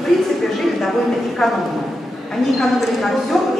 В принципе жили довольно экономно. Они экономили на всем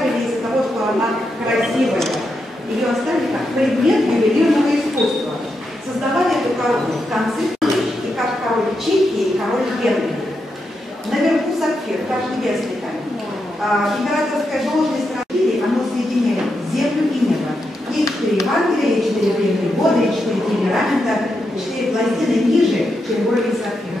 императорская должность родили, оно соединяет землю и небо. Есть четыре Евангелия, есть четыре времени года, есть четыре темперамента, четыре пластины ниже, чем уровень сапфира.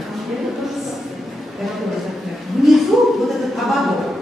Внизу вот этот ободок.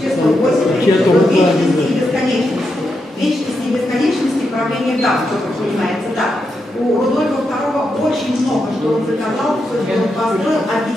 Число 8, вечности и бесконечности. Вечности и бесконечности правления Гав, кто понимается, да. У Рудольфа II очень много, что он заказал, все, что он построил, а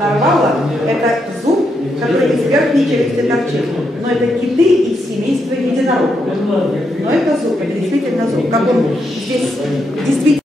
нарвала, это зуб, который из верхней челюсти торчит. Но это киты из семейства единорогов. Но это зуб, это действительно зуб. Как он здесь действительно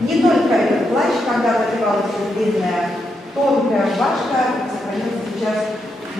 Не только этот плащ, когда надевалась длинная тонкая рубашка, сохранился сейчас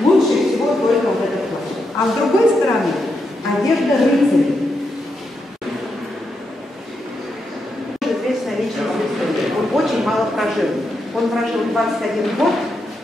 лучше всего только вот этот плащ. А с другой стороны, одежда рыцарей. Известная личность в истории. Он очень мало прожил. Он прожил 21 год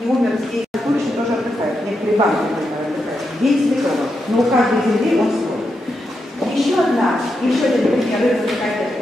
и умер здесь. Турочи тоже отдыхают. Некоторые банки отдыхают. День святого. Но у каждой земли он свой. Еще одна, еще один пример одежды.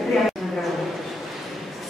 Прямо на дороге.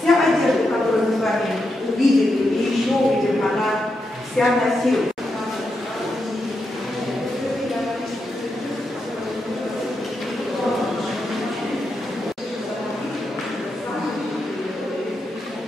Вся одежда, которую мы с вами увидели и еще увидим, она вся носилась.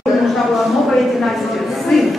Нужна новая династия, сын.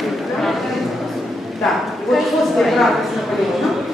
Да, и вот после брака с Наполеоном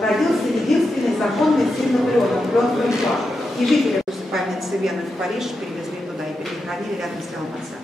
родился единственный законный сын Наполеона, Наполеон Франсуа. И жители памятницы Вены в Париж перевезли туда и перехранили рядом с телом отца.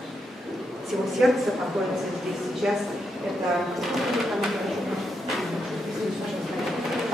Всего сердце покоится здесь сейчас. Это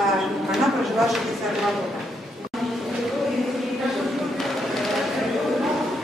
А, она прожила 62 года.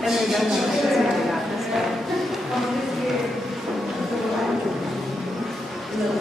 Это я Вот этот набор, который проверяется, саркофаг закрывали на два замка.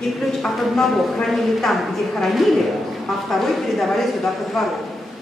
И ключ от одного хранили там, где хранили, а второй передавали сюда ко двору.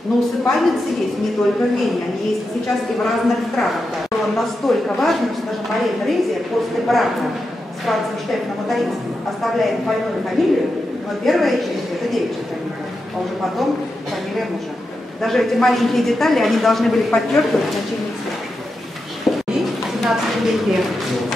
Но усыпальницы есть не только в Вене, они есть сейчас и в разных странах. Он настолько важен, что даже Мария Терезия после брака с Францем Штефаном Италийским оставляет двойную фамилию, но первая часть это девичья фамилия, а уже потом фамилия мужа. Даже эти маленькие детали, они должны были подчеркивать значение слов. И в 17 веке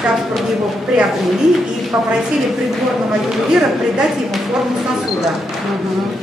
Каспар его приобрели и попросили придворного ювелира придать ему форму сосуда.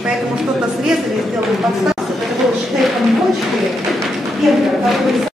Поэтому что-то срезали, сделали подставку. Это был Штефан Бочки, который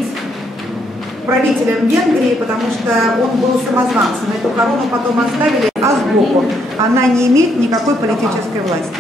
правителем Венгрии, потому что он был самозванцем. Эту корону потом оставили, а сбоку она не имеет никакой политической власти.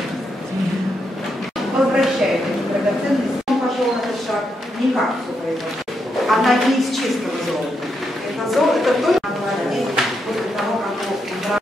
Возвращает эту драгоценность. Он пошел на этот шаг не как все произошло. Она не из чистого золота. Это золото только она была здесь после того, как он убрал.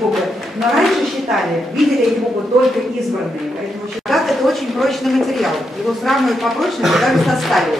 Буквы. Но раньше считали, видели эти могут только избранные. Поэтому считать это очень прочный материал. Его сравнивают по прочности даже со сталью.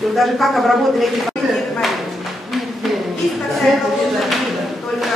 И вот даже как обработали эти фамилии, это момент. Есть такая колода только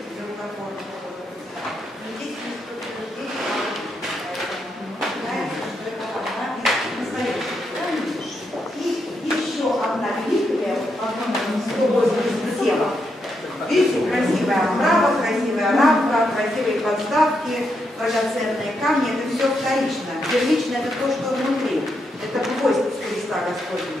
это то, что внутри. Это гвоздь Христа Господня.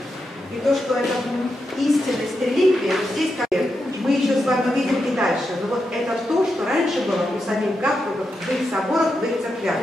И то, что это истинность реликвии, вот здесь как мы еще с вами увидим и дальше. Но вот это то, что раньше было у самих Габбургов в их соборах, в их церквях.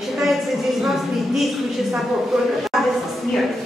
Считается здесь в Австрии действующий собор только радость смерти.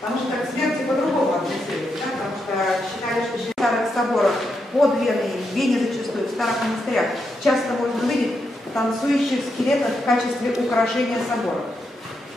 Потому что к смерти по-другому относились, да? потому что считали, что в старых соборах под Веной, в Вене зачастую, в старых монастырях, часто можно увидеть танцующих скелетов в качестве украшения собора.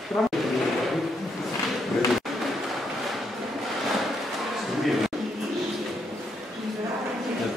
Это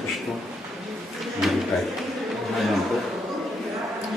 что?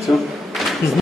Все?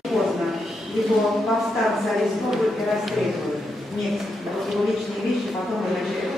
Поздно его повстанцы арестовывают и расстреливают в Мексике. Вот его личные вещи потом возвращают.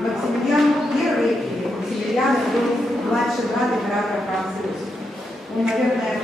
Максимилиан I, или Максимилиан был младший брат императора Франца Иосифа. Он, наверное,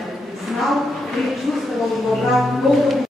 знал, предчувствовал его брат долго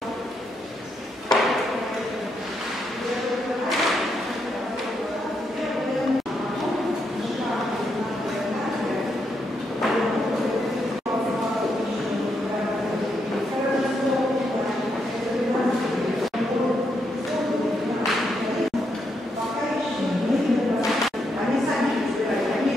Они сами не избирали, они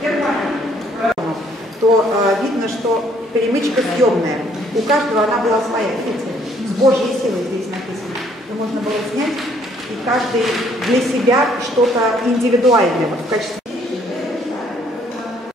Германия. То э, видно, что перемычка съемная. У каждого она была своя. Видите, с Божьей силой здесь написано. Ее можно было снять, и каждый для себя что-то индивидуальное в качестве.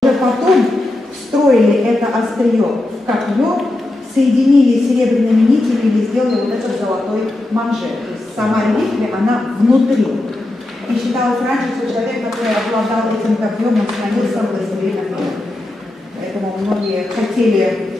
Уже потом встроили это острие в копье, соединили серебряными нитями и сделали вот этот золотой манжет. То есть сама реликвия, она внутри. И считалось раньше, что человек, который обладал этим копьем, он становился властелином. Поэтому многие хотели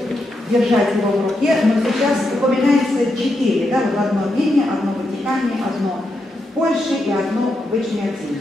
держать его в руке, но сейчас упоминается четыре, да, вот одно в Вене, одно в Ватикане, одно в Польше и одно в Ичмиадзине.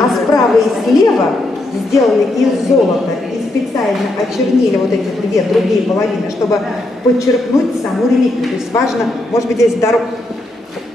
А справа и слева сделали из золота и специально очернили вот эти две другие половины, чтобы подчеркнуть саму реликвию. То есть важно, может быть, здесь дор...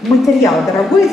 материал дорогой,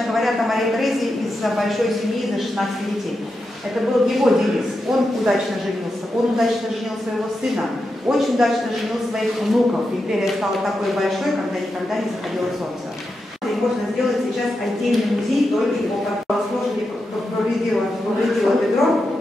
Обычно говорят о Марии Терезе из-за большой семьи, из-за 16 детей. Это был его девиз. Он удачно женился, он удачно женил своего сына, очень удачно женил своих внуков. Империя стала такой большой, когда никогда не заходило солнце. И можно сделать сейчас отдельный музей, только его как сложили, повредило, повредило бедро.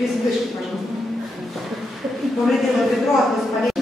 Без пожалуйста. Повредило бедро от воспаления.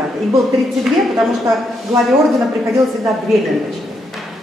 когда-то. Их было 32, потому что главе ордена приходилось всегда две ленточки.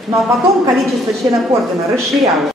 Ну а потом количество членов ордена расширялось.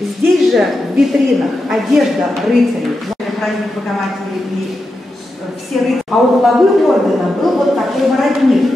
Здесь же в витринах одежда рыцарей, праздник Богоматери и все рыцари. А у главы ордена был вот такой воротник.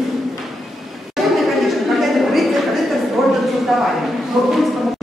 Конечно, когда это рыцарь, рыцарь орден создавали.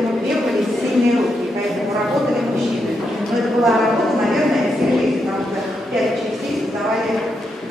поэтому требовались сильные руки, поэтому работали мужчины. Но это была работа, наверное, всю жизнь, потому что пять частей создавали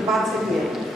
20 лет.